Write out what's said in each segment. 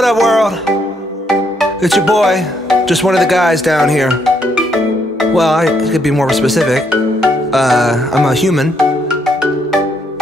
What up, world? It's your boy, just one of the guys down here. Well, I could be more specific. Uh, I'm a human.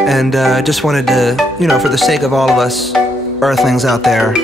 And uh, just wanted to, you know, for the sake of all of us earthlings out there,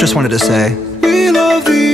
just wanted to say, We love the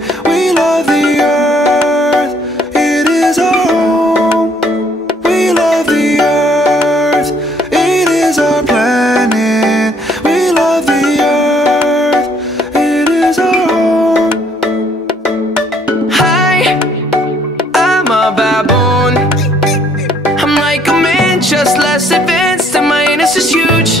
just less advanced, and my anus is huge.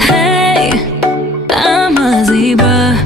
Hey, I'm a zebra.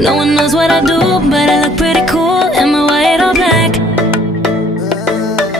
No one knows what I do, but I look pretty cool in my white or black.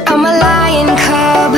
I'm a lion cub,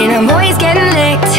and I'm always getting licked.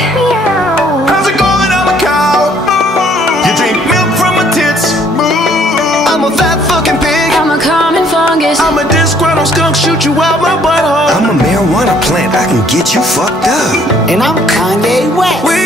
How's it going? I'm a cow. You drink milk from my tits. I'm a fat fucking pig. I'm a common fungus. I'm a disgruntled skunk. Shoot you out my butthole. I'm a marijuana plant, I can get you fucked up. And I'm Kanye West. We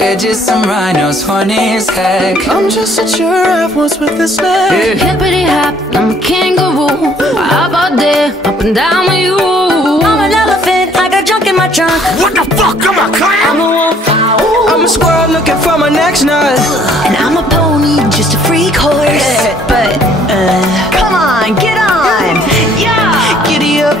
dead. We're just some rhinos, funny as heck. I'm just a giraffe once with a snack. Hippity hop, I'm a kangaroo. I hop out there, up and down with you. I'm an elephant, I got junk in my trunk. What the fuck? I'm a clown. I'm a wolf, I'm a squirrel looking for my next nut. And I'm a pony, just a freak horse. but, uh, come on, get on. Yeah, giddy up,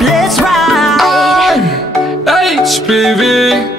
let's ride. HPV.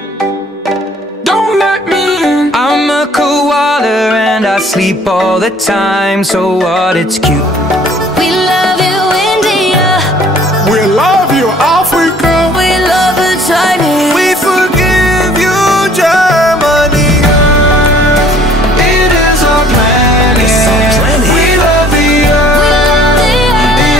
Koala and I sleep all the time, so what? It's cute.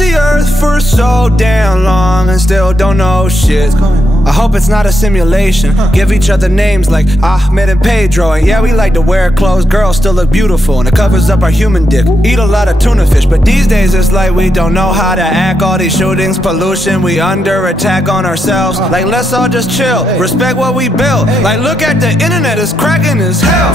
The earth for so damn long and still don't know shit. I hope it's not a simulation. Give each other names like Ahmed and Pedro. And yeah, we like to wear clothes. Girls still look beautiful and it covers up our human dick. Eat a lot of tuna fish, but these days it's like we don't know how to act. All these shootings, pollution, we under attack on ourselves. Like, let's all just chill. Respect what we built. Like, look at the internet, it's cracking as hell.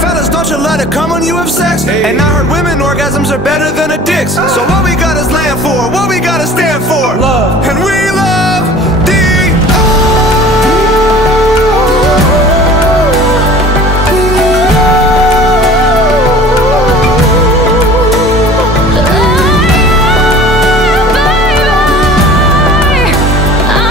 Fellas, don't you let it come when you have sex. And I women orgasms are better than a dick's. So what we got is land for, what we gotta stand for. Love. And we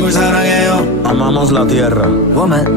contigo y. Amamos la tierra. Woman,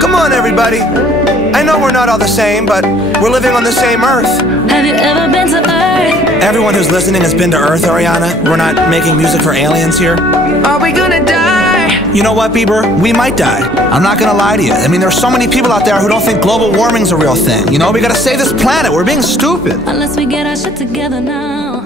Come on, everybody. I know we're not all the same, but we're living on the same earth. Have you ever been to Earth? Everyone who's listening has been to Earth, Ariana. We're not making music for aliens here. Are we gonna die? You know what, Bieber? We might die. I'm not gonna lie to you. I mean, there's so many people out there who don't think global warming's a real thing. You know, we gotta save this planet. We're being stupid. Unless we get our shit together now.